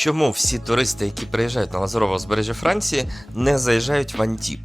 Чому всі туристи, які приїжджають на Лазурове узбережжя Франції, не заїжджають в Антіп?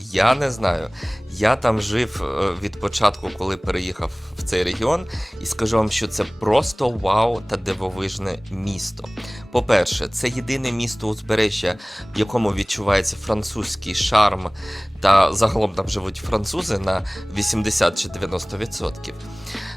Я не знаю. Я там жив е, від початку, коли переїхав в цей регіон, і скажу вам, що це просто вау та дивовижне місто. По-перше, це єдине місто узбережжя, в якому відчувається французький шарм, та загалом там живуть французи на 80 чи 90%.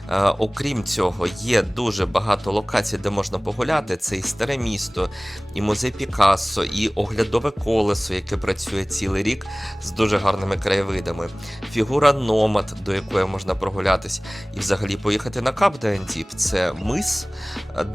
Е, окрім цього, є дуже багато локацій, де можна погуляти. Це і старе місто, і музей Пікассо, і оглядове колесо, яке працює цілий рік з дуже гарними краєвидами. Фігура Номад, до якої можна прогулятись, і взагалі поїхати на Кап Антіп. Це мис,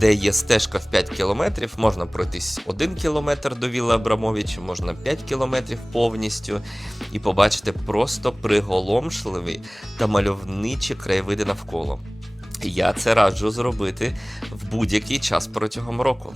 де є стежка в 5 кілометрів. Можна пройтись 1 кілометр до Вілли Абрамовича, можна 5 кілометрів повністю, і побачити просто приголомшливі та мальовничі краєвиди навколо. Я це раджу зробити в будь-який час протягом року.